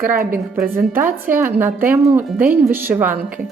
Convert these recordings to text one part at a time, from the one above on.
скрайбінг презентація на тему День вишиванки.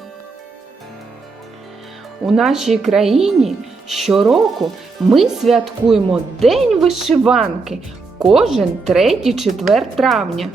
У нашій країні щороку ми святкуємо День вишиванки кожен третій четвер травня.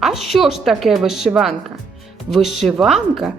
А що ж таке вишиванка? Вишиванка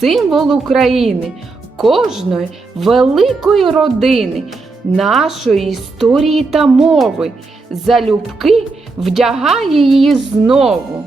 символ України, кожної великої родини, нашої історії та мови. Залюбки вдягає її знову.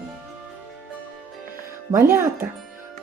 Малята,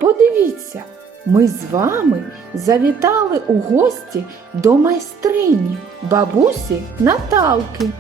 подивіться, ми з вами завітали у гості до майстрині бабусі Наталки.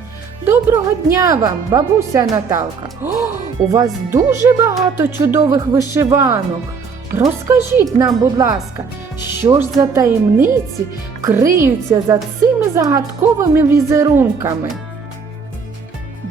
Доброго дня вам, бабуся Наталка. О, у вас дуже багато чудових вишиванок. Розкажіть нам, будь ласка, що ж за таємниці криються за цими загадковими візерунками?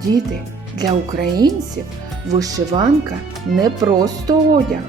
Діти, для українців вишиванка не просто одяг,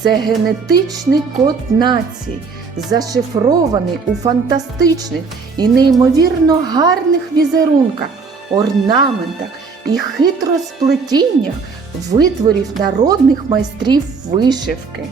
це генетичний код нації, зашифрований у фантастичних і неймовірно гарних візерунках, орнаментах і хитросплетіннях витворів народних майстрів вишивки.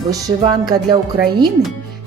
Вишиванка для України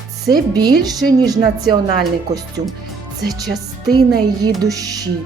це більше, ніж національний костюм, це частина її душі.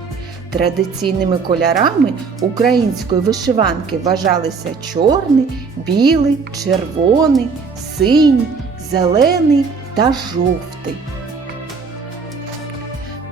Традиційними кольорами української вишиванки вважалися чорний, білий, червоний, синій, зелений та жовтий.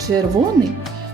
Червоний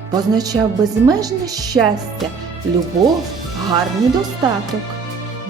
позначав безмежне щастя, любов, гарний достаток.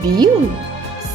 Білий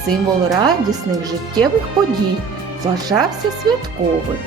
символ радісних життєвих подій, вважався святковим.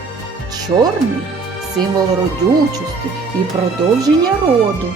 Чорний символ родючості і продовження роду,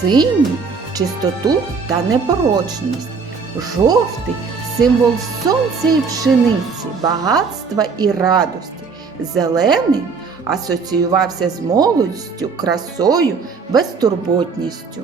синій чистоту та непорочність, жовтий символ сонця і пшениці, багатства і радості, зелений асоціювався з молодістю, красою, безтурботністю.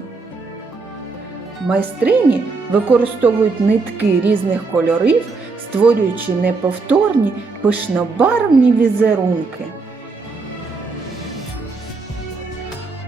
Майстрині використовують нитки різних кольорів, створюючи неповторні пишнобарвні візерунки.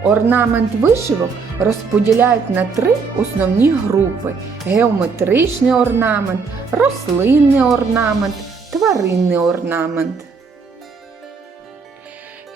Орнамент вишивок розподіляють на три основні групи: геометричний орнамент, рослинний орнамент, тваринний орнамент.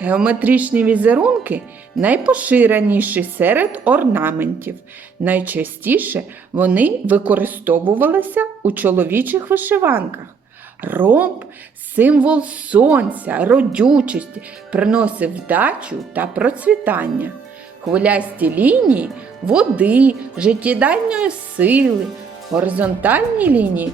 Геометричні візерунки найпоширеніші серед орнаментів. Найчастіше вони використовувалися у чоловічих вишиванках. Ромб символ сонця, родючості, приносив вдачу та процвітання. Хвилясті лінії води, життєдайної сили. Горизонтальні лінії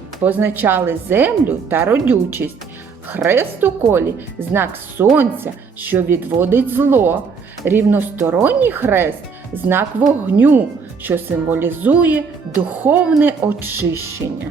позначали землю та родючість. Хрест у колі знак сонця, що відводить зло. Рівносторонній хрест знак вогню, що символізує духовне очищення.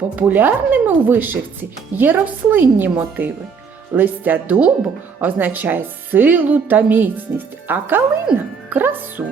Популярними у вишивці є рослинні мотиви. Листя дубу означає силу та міцність, а калина красу.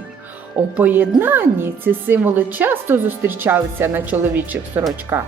У поєднанні ці символи часто зустрічалися на чоловічих сорочках.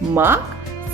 Мак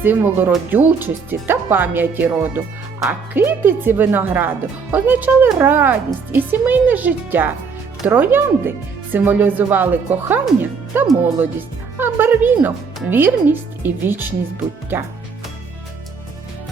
символ родючості та пам'яті роду, а китиці винограду означали радість і сімейне життя. Троянди символізували кохання та молодість, а барвінок вірність і вічність буття.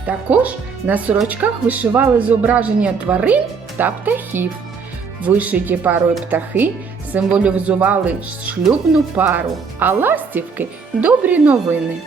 Також на сорочках вишивали зображення тварин та птахів. Вишиті парою птахи символізували шлюбну пару, а ластівки добрі новини.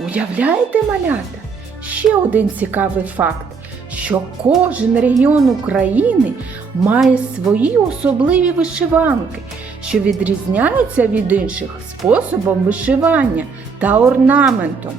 Уявляєте, малята? Ще один цікавий факт, що кожен регіон України має свої особливі вишиванки, що відрізняються від інших способом вишивання та орнаментом.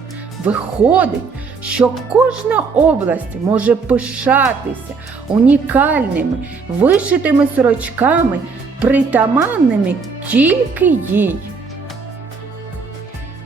Виходить, що кожна область може пишатися унікальними вишитими сорочками, притаманними тільки їй.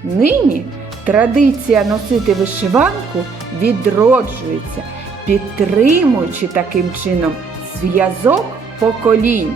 Нині традиція носити вишиванку відроджується, підтримуючи таким чином зв'язок поколінь.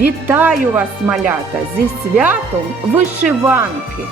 Вітаю вас, малята, зі святом вишиванки!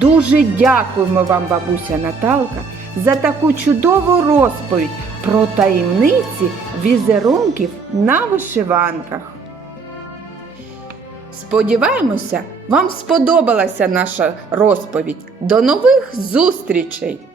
Дуже дякуємо вам, бабуся Наталка, за таку чудову розповідь про таємниці візерунків на вишиванках. Сподіваємося, вам сподобалася наша розповідь. До нових зустрічей!